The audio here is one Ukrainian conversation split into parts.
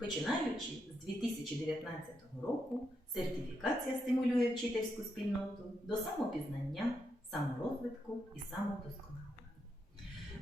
Починаючи з 2019 року, сертифікація стимулює вчительську спільноту до самопізнання, саморозвитку і самовдосконалення.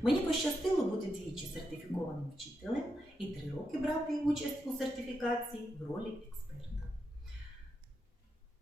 Мені пощастило бути двічі сертифікованим вчителем і три роки брати участь у сертифікації в ролі експерта.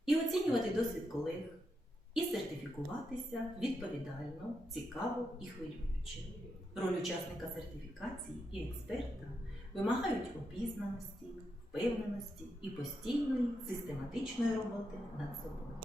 І оцінювати досвід колег, і сертифікуватися відповідально, цікаво і хвилююче. Роль учасника сертифікації і експерта вимагають обізнаності, впевненості і постійної систематичної роботи над собою.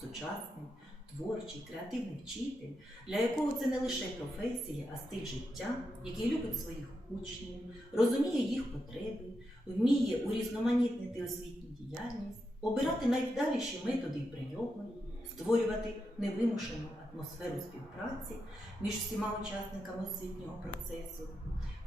Сучасний, творчий, креативний вчитель, для якого це не лише професія, а стиль життя, який любить своїх учнів, розуміє їх потреби, вміє урізноманітнити освітню діяльність, обирати найвдаліші методи і прийоми, створювати невимушену атмосферу співпраці між всіма учасниками освітнього процесу,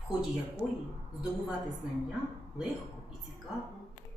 ході якої здобувати знання легко і цікаво.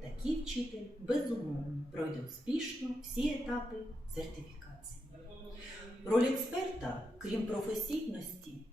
Такий вчитель безумовно пройде успішно всі етапи сертифікації. Роль експерта, крім професійності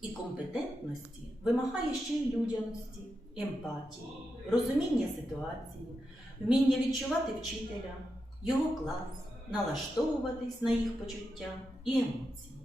і компетентності, вимагає ще й людяності, емпатії, розуміння ситуації, вміння відчувати вчителя, його клас, налаштовуватись на їх почуття і емоції.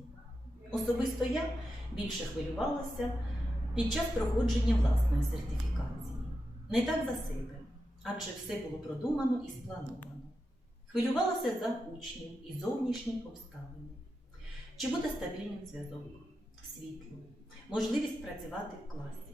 Особисто я більше хвилювалася під час проходження власної сертифікації. Не так за себе, адже все було продумано і сплановано. Хвилювалася за учнів і зовнішні обставини. Чи буде стабільний зв'язок, світло, можливість працювати в класі,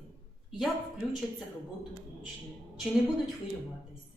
як включаться в роботу учні, чи не будуть хвилюватися.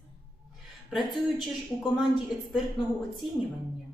Працюючи ж у команді експертного оцінювання,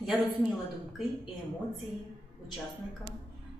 я розуміла думки і емоції учасника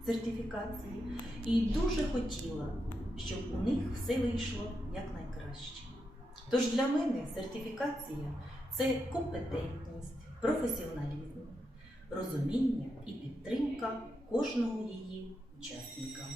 сертифікації і дуже хотіла, щоб у них все вийшло якнайкраще. Тож для мене сертифікація це компетентність, професіоналізм, розуміння і підтримка кожного її учасника.